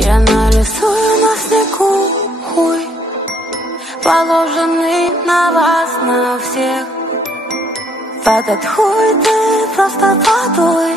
Я нарисую на снегу хуй Положенный на вас, на всех. В этот хуй ты просто подуй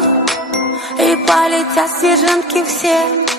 И полетят снежинки все.